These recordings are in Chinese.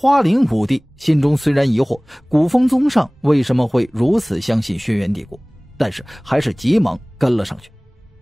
花灵武帝心中虽然疑惑古风宗上为什么会如此相信轩辕帝国，但是还是急忙跟了上去。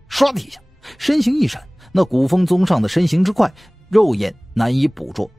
唰的一下，身形一闪，那古风宗上的身形之快，肉眼难以捕捉，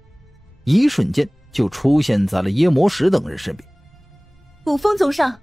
一瞬间就出现在了耶魔石等人身边。古风宗上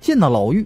见到老妪，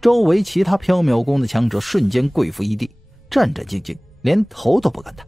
周围其他缥缈宫的强者瞬间跪伏一地，战战兢兢，连头都不敢抬。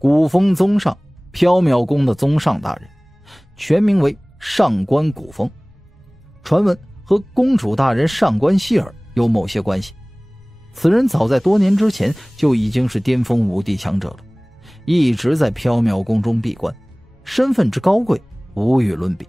古风宗上。缥缈宫的宗上大人，全名为上官古风，传闻和公主大人上官希儿有某些关系。此人早在多年之前就已经是巅峰武帝强者了，一直在缥缈宫中闭关，身份之高贵无与伦比。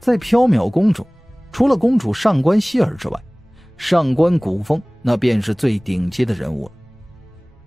在缥缈宫中，除了公主上官希儿之外，上官古风那便是最顶级的人物了。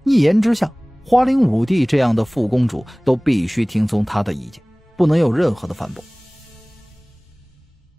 一言之下。花灵武帝这样的副公主都必须听从他的意见，不能有任何的反驳。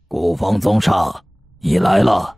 古风宗上，你来了。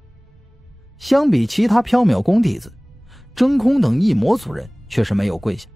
相比其他缥缈宫弟子，真空等一魔族人却是没有跪下，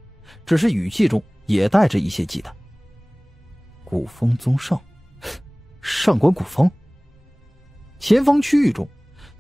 只是语气中也带着一些忌惮。古风宗上，上官古风。前方区域中，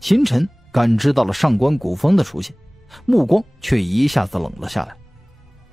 秦晨感知到了上官古风的出现，目光却一下子冷了下来。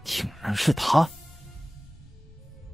竟然是他！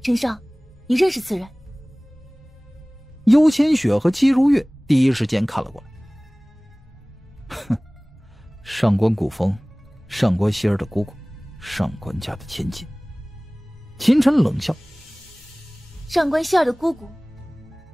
陈少，你认识此人？幽千雪和姬如月第一时间看了过来。哼，上官古风，上官希儿的姑姑，上官家的千金。秦晨冷笑：“上官希儿的姑姑，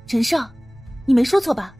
陈少，你没说错吧？”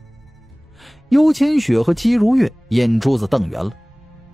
幽千雪和姬如月眼珠子瞪圆了：“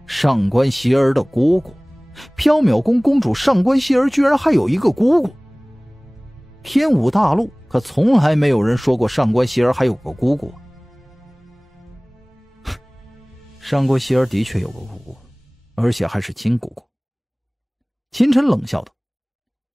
上官希儿的姑姑。”缥缈宫公主上官希儿居然还有一个姑姑。天武大陆可从来没有人说过上官希儿还有个姑姑。上官希儿的确有个姑姑，而且还是亲姑姑。秦晨冷笑道：“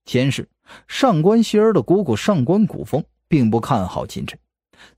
前世上官希儿的姑姑上官古风并不看好秦晨，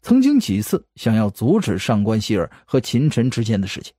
曾经几次想要阻止上官希儿和秦晨之间的事情，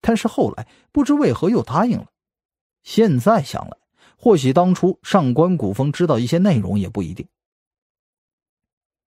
但是后来不知为何又答应了。”现在想来，或许当初上官古风知道一些内容也不一定。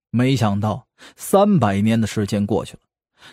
没想到三百年的时间过去了，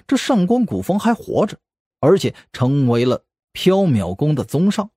这上官古风还活着，而且成为了缥缈宫的宗上。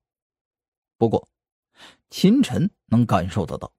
不过，秦晨能感受得到，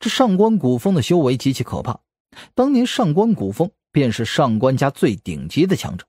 这上官古风的修为极其可怕。当年上官古风便是上官家最顶级的强者，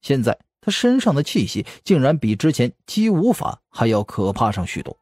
现在。他身上的气息竟然比之前姬无法还要可怕上许多。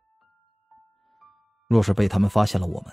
若是被他们发现了我们，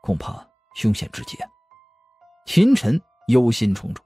恐怕凶险至极。秦晨忧心忡忡。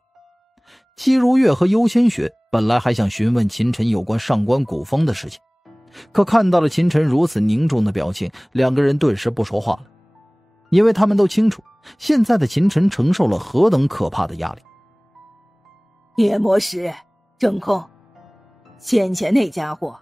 姬如月和幽千雪本来还想询问秦晨有关上官古风的事情，可看到了秦晨如此凝重的表情，两个人顿时不说话了，因为他们都清楚现在的秦晨承受了何等可怕的压力。夜魔石。真空，先前那家伙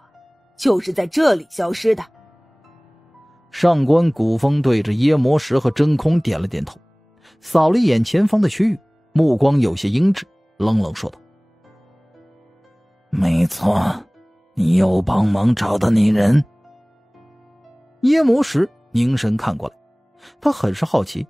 就是在这里消失的。上官古风对着耶魔石和真空点了点头，扫了一眼前方的区域，目光有些阴鸷，冷冷说道：“没错，你又帮忙找到那人。”耶魔石凝神看过来，他很是好奇，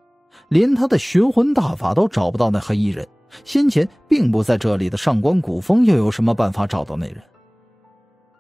连他的寻魂大法都找不到那黑衣人。先前并不在这里的上官古风又有什么办法找到那人？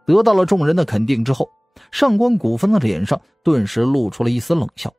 得到了众人的肯定之后，上官古风的脸上顿时露出了一丝冷笑。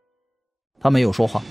他没有说话，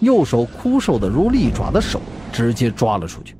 右手枯瘦的如利爪的手直接抓了出去。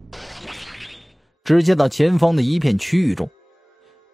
只见到前方的一片区域中，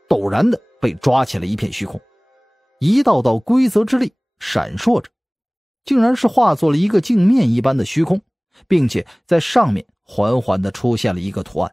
陡然的被抓起了一片虚空，一道道规则之力闪烁着，竟然是化作了一个镜面一般的虚空，并且在上面。缓缓的出现了一个图案，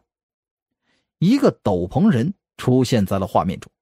一个斗篷人出现在了画面中，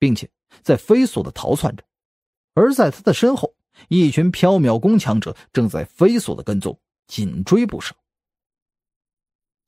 并且在飞速的逃窜着，而在他的身后，一群缥缈宫强者正在飞速的跟踪，紧追不舍。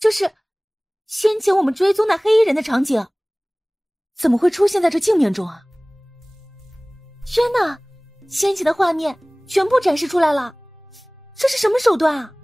这是先前我们追踪那黑衣人的场景，怎么会出现在这镜面中啊？天哪，先前的画面全部展示出来了，这是什么手段啊？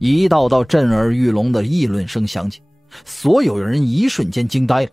一道道震耳欲聋的议论声响起，所有人一瞬间惊呆了。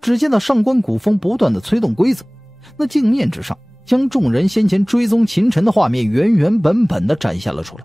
只见到上官古风不断的催动规则，那镜面之上将众人先前追踪秦晨的画面原原本本的展现了出来，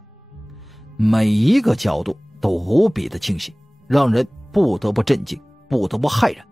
每一个角度都无比的清晰，让人不得不震惊，不得不骇然。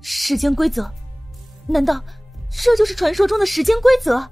时间规则，难道这就是传说中的时间规则？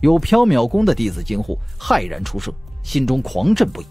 有缥缈宫的弟子惊呼，骇然出声，心中狂震不已。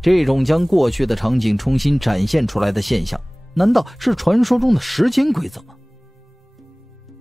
这种将过去的场景重新展现出来的现象，难道是传说中的时间规则吗？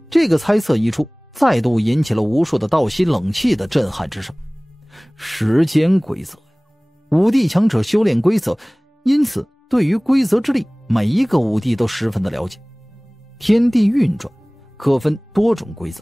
这个猜测一出，再度引起了无数的道心冷气的震撼之声。时间规则，五帝强者修炼规则，因此对于规则之力，每一个武帝都十分的了解。天地运转，可分多种规则，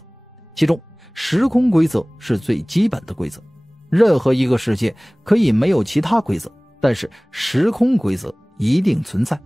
其中时空规则是最基本的规则。任何一个世界可以没有其他规则。但是时空规则一定存在，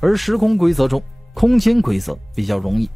而时空规则中，空间规则比较容易。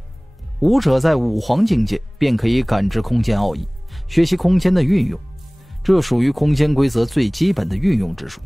武者在五皇境界便可以感知空间奥义，学习空间的运用，这属于空间规则最基本的运用之术。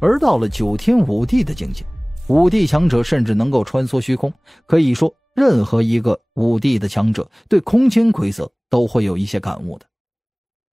而到了九天五地的境界，五帝强者甚至能够穿梭虚空，可以说任何一个五帝的强者对空间规则都会有一些感悟的。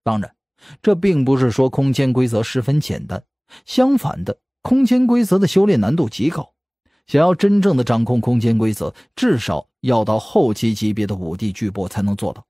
当然。这并不是说空间规则十分简单，相反的，空间规则的修炼难度极高。想要真正的掌控空间规则，至少要到后期级别的五帝巨擘才能做到。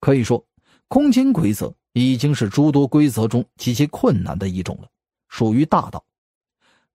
可以说，空间规则已经是诸多规则中极其困难的一种了，属于大道。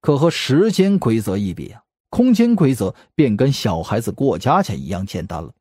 可和时间规则一比啊，空间规则便跟小孩子过家家一样简单了。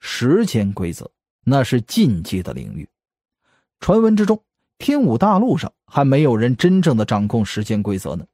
时间规则那是禁忌的领域。传闻之中，天武大陆上还没有人真正的掌控时间规则呢。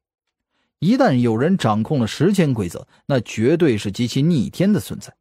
一旦有人掌控了时间规则，那绝对是极其逆天的存在。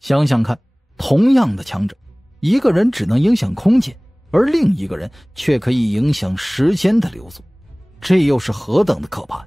想想看，同样的强者，一个人只能影响空间，而另一个人却可以影响时间的流速，这又是何等的可怕！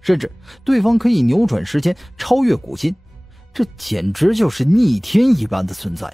甚至对方可以扭转时间，超越古今，这简直就是逆天一般的存在！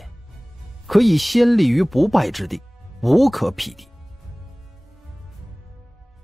可以先立于不败之地。无可匹敌。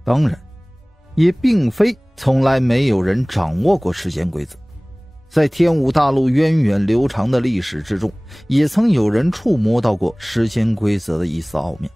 当然，也并非从来没有人掌握过时间规则。在天武大陆源远流长的历史之中，也曾有人触摸到过时间规则的一丝奥妙。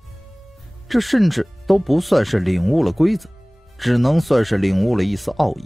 这甚至都不算是领悟了规则，只能算是领悟了一丝奥义。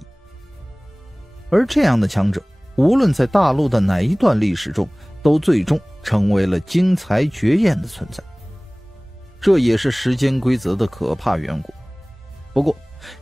而这样的强者，无论在大陆的哪一段历史中，都最终成为了惊才绝艳的存在。这也是时间规则的可怕缘故。不过，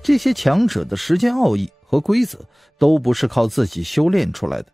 这些强者的时间奥义和规则都不是靠自己修炼出来的。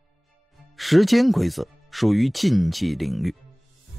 时间规则属于禁忌领域，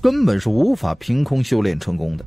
根本是无法凭空修炼成功的。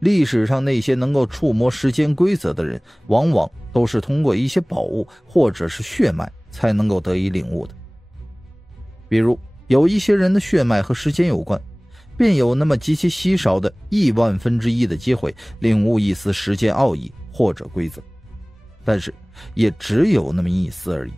历史上那些能够触摸时间规则的人，往往都是通过一些宝物或者是血脉才能够得以领悟的。比如，有一些人的血脉和时间有关。便有那么极其稀少的亿万分之一的机会领悟一丝时间奥义或者规则，但是也只有那么一丝而已，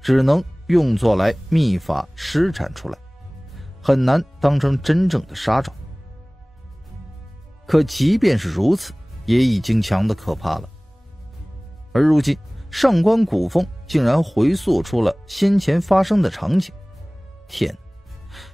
只能用作来秘法施展出来，很难当成真正的杀招。可即便是如此，也已经强的可怕了。而如今上官古风竟然回溯出了先前发生的场景，天！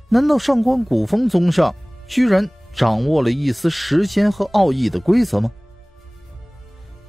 难道上官古风宗上居然掌握了一丝时间和奥义的规则吗？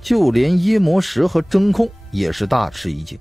就连耶魔石和真空也是大吃一惊。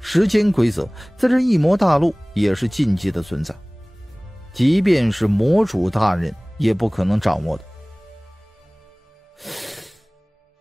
时间规则在这一魔大陆也是禁忌的存在，即便是魔主大人也不可能掌握的。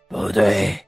不对，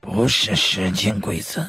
不是时间规则，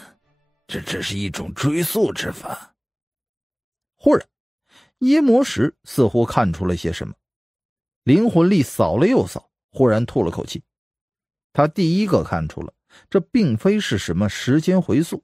这只是一种追溯之法。忽然。耶魔石似乎看出了些什么，灵魂力扫了又扫，忽然吐了口气。他第一个看出了，这并非是什么时间回溯，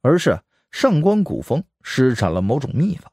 而是上官古风施展了某种秘法，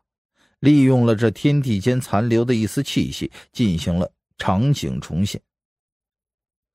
利用了这天地间残留的一丝气息，进行了场景重现。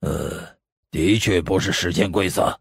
呃，的确不是时间规则。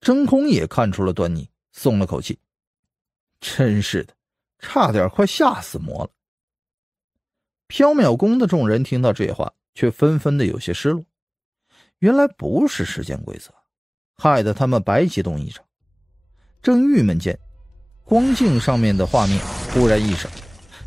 真空也看出了端倪，松了口气。真是的。差点快吓死魔了。缥缈宫的众人听到这话，却纷纷的有些失落。原来不是时间规则，害得他们白激动一场。正郁闷间，光镜上面的画面忽然一闪，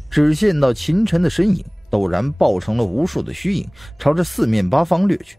只见到秦晨的身影陡然爆成了无数的虚影，朝着四面八方掠去。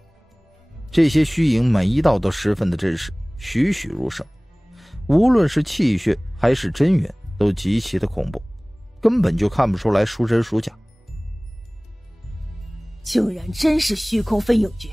这些虚影每一道都十分的真实，栩栩如生，无论是气血还是真元，都极其的恐怖，根本就看不出来孰真孰假。竟然真是虚空分影诀！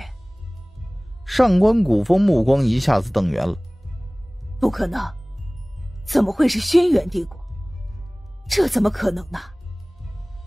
上官古风目光一下子瞪圆了，不可能，怎么会是轩辕帝国？这怎么可能呢？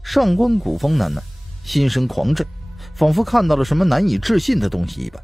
上官古风喃喃，心生狂震，仿佛看到了什么难以置信的东西一般。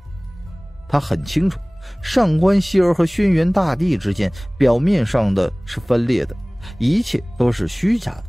他很清楚，上官希儿和轩辕大帝之间表面上的是分裂的，一切都是虚假的。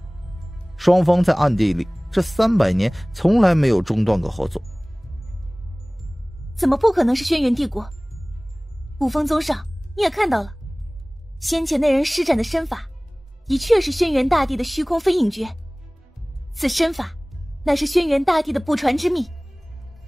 双方在暗地里这三百年从来没有中断过合作。怎么不可能是轩辕帝国？古风宗上，你也看到了，先前那人施展的身法，的确是轩辕大帝的虚空飞影诀。此身法，乃是轩辕大帝的不传之秘，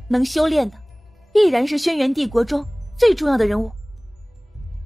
能修炼的，必然是轩辕帝国中最重要的人物。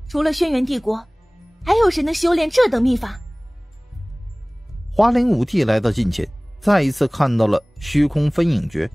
除了轩辕帝国，还有谁能修炼这等秘法？华灵武帝来到近前，再一次看到了虚空分影诀，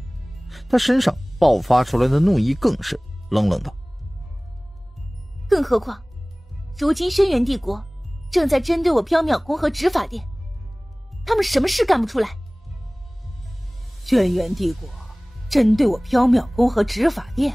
他身上。爆发出来的怒意更是，冷冷道：“更何况，如今轩辕帝国正在针对我缥缈宫和执法殿，他们什么事干不出来？”轩辕帝国针对我缥缈宫和执法殿，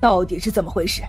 到底是怎么回事？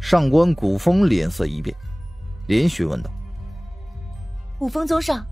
上官古风脸色一变，连续问道：“古风宗上，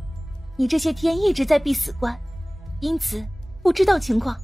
你这些天一直在闭死关，因此……”不知道情况，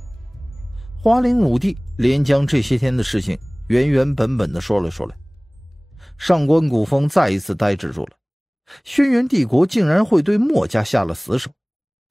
花灵武帝连将这些天的事情原原本本的说了说来。上官古风再一次呆滞住了。轩辕帝国竟然会对墨家下了死手，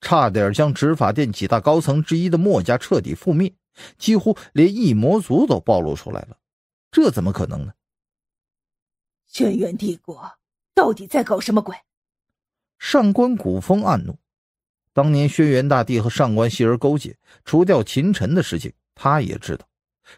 差点将执法殿几大高层之一的墨家彻底覆灭，几乎连异魔族都暴露出来了，这怎么可能呢？轩辕帝国到底在搞什么鬼？上官古风暗怒。当年轩辕大帝和上官希儿勾结除掉秦尘的事情，他也知道，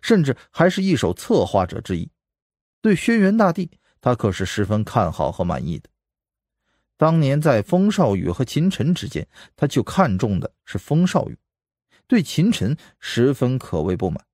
甚至还是一手策划者之一。对轩辕大帝，他可是十分看好和满意的。当年在风少羽和秦尘之间，他就看中的是风少羽，对秦尘十分可谓不满。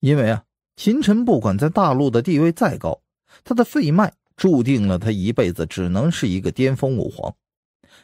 因为啊，秦尘不管在大陆的地位再高，他的肺脉注定了他一辈子只能是一个巅峰武皇，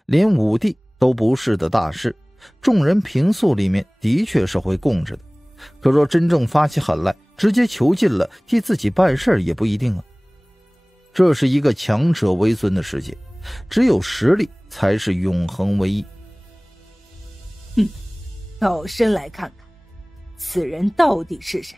连武帝。都不是的大事，众人平素里面的确是会供着的，可若真正发起狠来，直接囚禁了，替自己办事也不一定啊。这是一个强者为尊的世界，只有实力才是永恒唯一。哼，到身来看看，此人到底是谁，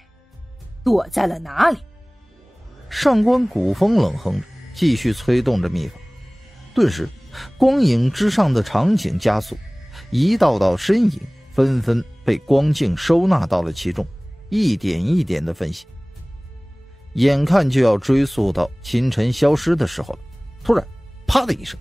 躲在了哪里？上官古风冷哼着，继续催动着秘法，顿时。光影之上的场景加速，一道道身影纷纷被光镜收纳到了其中，一点一点的分析。眼看就要追溯到清晨消失的时候了，突然，啪的一声，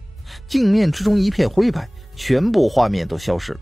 镜面之中一片灰白，全部画面都消失了。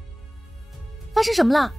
发生什么了？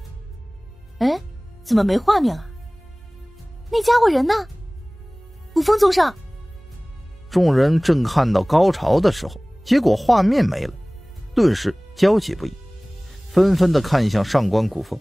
哎，怎么没画面了？那家伙人呢？古风宗上，众人正看到高潮的时候。结果画面没了，顿时焦急不已，纷纷的看向上官古风。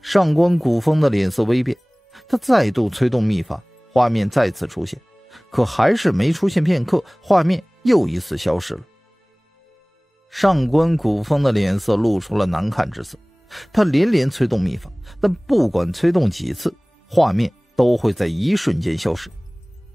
上官古风的脸色微变，他再度催动秘法，画面再次出现，可还是没出现片刻，画面又一次消失了。上官古风的脸色露出了难看之色，他连连催动秘法，但不管催动几次，画面都会在一瞬间消失。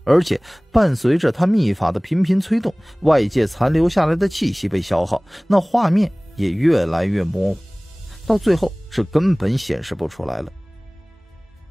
而且伴随着他秘法的频频催动，外界残留下来的气息被消耗，那画面也越来越模糊，到最后是根本显示不出来了。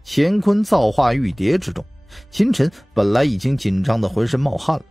乾坤造化玉蝶之中，秦晨本来已经紧张的浑身冒汗了，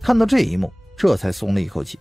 看到这一幕，这才松了一口气。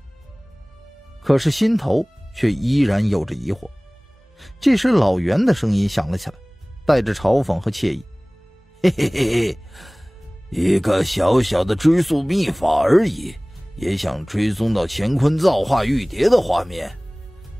可是心头却依然有着疑惑。这时，老袁的声音响了起来，带着嘲讽和惬意：“嘿嘿嘿嘿。”一个小小的追溯秘法而已，也想追踪到乾坤造化玉蝶的画面。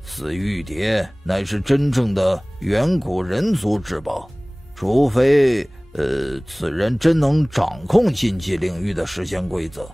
此玉蝶乃是真正的远古人族至宝，除非呃，此人真能掌控禁忌领域的时间规则。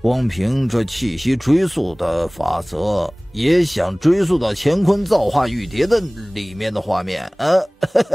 光凭这气息追溯的法则，也想追溯到乾坤造化玉蝶的里面的画面啊！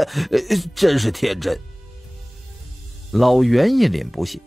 真是天真。老袁一脸不屑，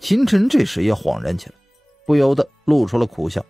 秦晨这时也恍然起来，不由得露出了苦笑。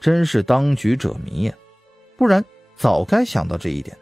真是当局者迷呀，不然早该想到这一点。